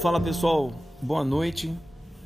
Fala pessoal, boa noite.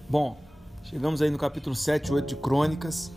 Bom, chegamos aí no capítulo 7 e 8 de Crônicas.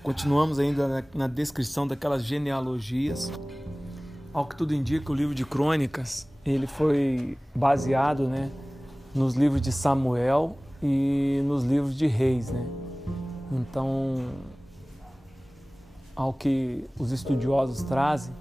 Continuamos ainda na, na, descrição daquelas genealogias. Ao que tudo indica, o livro de Crônicas ele foi baseado né, nos livros de Samuel e nos livros de Reis. Né? Então, ao que os estudiosos trazem,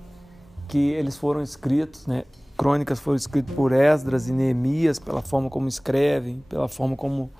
que eles foram escritos, né, crônicas foram escritas por Esdras e Neemias, pela forma como escrevem, pela forma como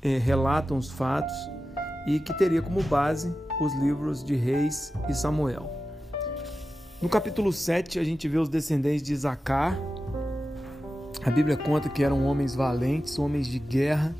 eh, relatam os fatos, e que teria como base os livros de Reis e Samuel. No capítulo 7, a gente vê os descendentes de Isacar. A Bíblia conta que eram homens valentes, homens de guerra,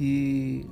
e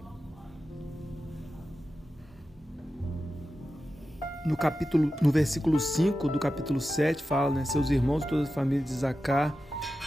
no capítulo, no versículo 5 do capítulo 7 fala, né, seus irmãos toda a família de Zacar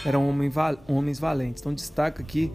eram homens valentes. Então destaca aqui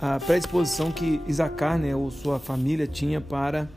a predisposição que Isacar, né, ou sua família tinha para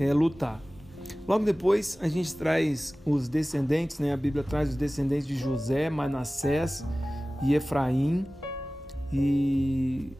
é, lutar. Logo depois a gente traz os descendentes, né, a Bíblia traz os descendentes de José, Manassés e Efraim. E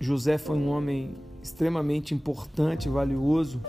José foi um homem extremamente importante, valioso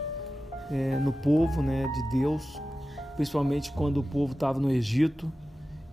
é, no povo né, de Deus, principalmente quando o povo estava no Egito.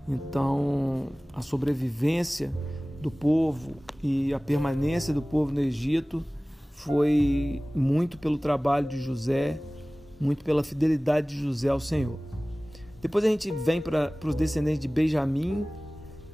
Então, a sobrevivência do povo e a permanência do povo no Egito foi muito pelo trabalho de José, muito pela fidelidade de José ao Senhor. Depois a gente vem para os descendentes de Benjamim,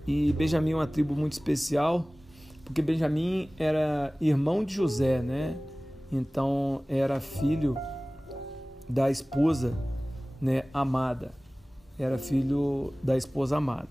e Benjamim é uma tribo muito especial, porque Benjamim era irmão de José, né? Então era filho da esposa né, amada. Era filho da esposa amada.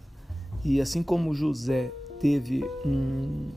E assim como José teve um,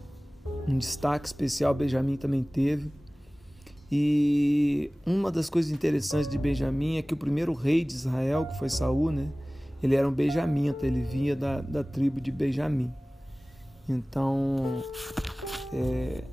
um destaque especial, Benjamim também teve. E uma das coisas interessantes de Benjamim é que o primeiro rei de Israel, que foi Saul, né, ele era um benjamita, ele vinha da, da tribo de Benjamim. Então, é,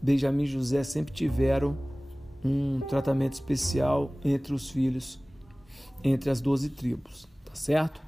Benjamim e José sempre tiveram um tratamento especial entre os filhos, entre as 12 tribos, tá certo?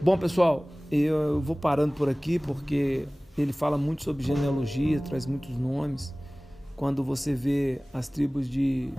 Bom, pessoal, eu vou parando por aqui porque ele fala muito sobre genealogia, traz muitos nomes. Quando você vê as tribos de,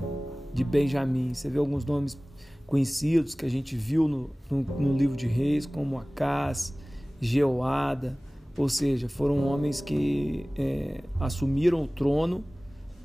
de Benjamim, você vê alguns nomes conhecidos que a gente viu no, no, no livro de Reis, como Acás, Jeoada, ou seja, foram homens que é, assumiram o trono,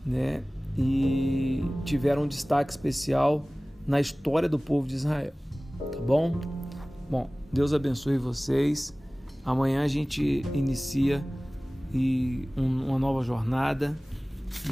né, e tiveram um destaque especial na história do povo de Israel. Tá bom? Bom, Deus abençoe vocês. Amanhã a gente inicia e uma nova jornada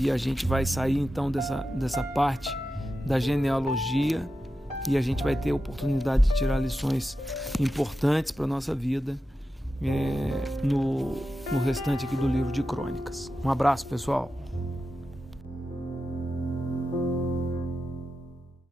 e a gente vai sair então dessa, dessa parte da genealogia e a gente vai ter a oportunidade de tirar lições importantes para a nossa vida é, no, no restante aqui do livro de crônicas. Um abraço, pessoal.